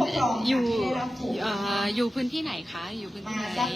ผู้ปกครองอยู่ที่ได้รับถูกเอ่ออยู่พื้นที่ไหนคะ อยู่พื้นที่มาไหนสัก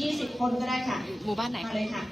ยี่สิบคนก็ได้ค่ะ หมู่บ้านไหนมาคะเลยค่ะ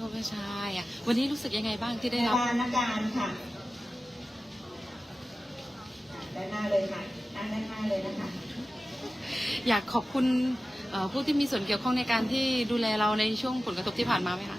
ก็ไม่ใช่อะวันนี้รู้สึกยังไงบ้างที่ได้รับบานอาการค่ะด้านหน้าเลยค่ะด้านด้านหน้าเลยนะคะ อยากขอบคุณเอ่อผู้ที่มีส่วนเกี่ยวข้องในการที่ดูแลเราในช่วงผลกระทบที่ผ่านมาไหมคะ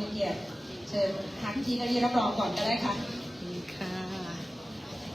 มีเกียรติเชิญทางที่เก้าอี้รับรองก่อนก็ได้ค่ะค่ะ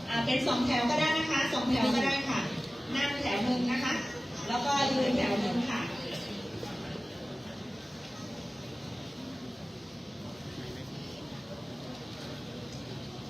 อ่าเป็นสองแถวก็ได้นะคะสองแถวก็ได้ค่ะ นั่งแถวหนึ่งนะคะ แล้วก็ยืนแถวหนึ่งค่ะ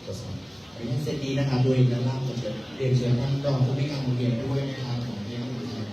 ตรวจสอบขออนุญาตเซตนี้นะครับโดยด้านล่างผมจะเรียนเชิญท่านรองผู้ในวยการโรงเรียนด้วยนะครับของเรียนผู้ชาย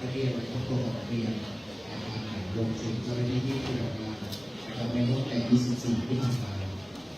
นักเรียนและครอบครัวของนักเรียนนะครับรวมถึงเจ้าหน้าที่ที่ปฏิบัติงานนะครับในช่วงแต่24 ที่ผ่านมา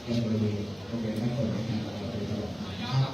ในบริเวณโรงเรียนบ้านโป่งนการตลอดไปตลอดครับ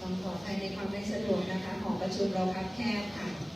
ต้องขออภัยในความไม่สะดวกนะคะ ของประชุมเราครับแคบค่ะ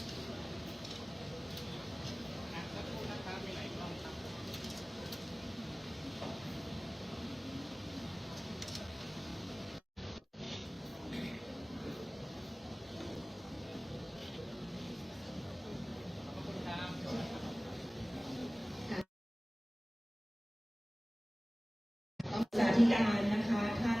ต้องศึกษาธิการนะคะท่าน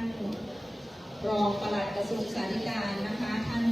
รองปลัดกระทรวงศึกษาธิการนะคะท่าน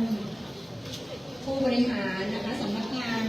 ผู้บริหารนะคะสำนักงาน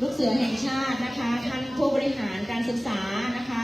ลูกเสือแห่งชาตินะคะ ท่านผู้บริหารการศึกษานะคะ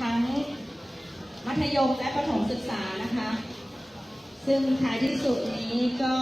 ทั้งมัธยมและประถมศึกษานะคะ ซึ่งท้ายที่สุดนี้ก็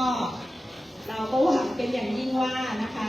เราก็หวังเป็นอย่างยิ่งว่านะคะ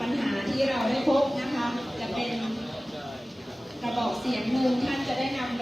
ปัญหาที่เราได้พบนะคะ จะเป็นกระบอกเสียงหนึ่งท่านจะได้นำไป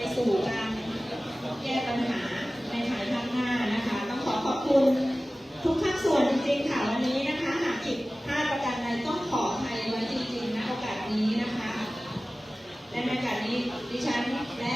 ดิฉันและ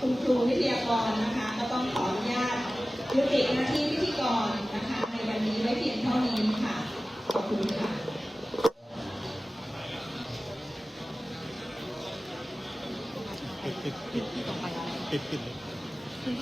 คุณครูวิทยากรนะคะ ก็ต้องขออนุญาตยุติหน้าที่พิธีกรนะคะ ในวันนี้ไว้เพียงเท่านี้ค่ะ ขอบคุณค่ะพื้นที่ต่อไปพื้นที่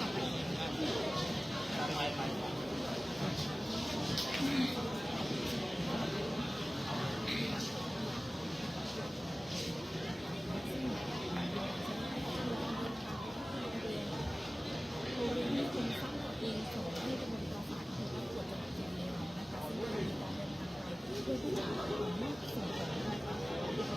ต่อไป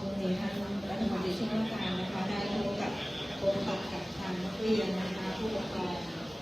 ช่วงนี้ท่านรัฐมนตรีช่วยว่าการนะคะได้พบกับพบปะกับทางนักเรียนนะคะผู้ปกครอง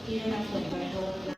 ที่ได้รับผลกระทบ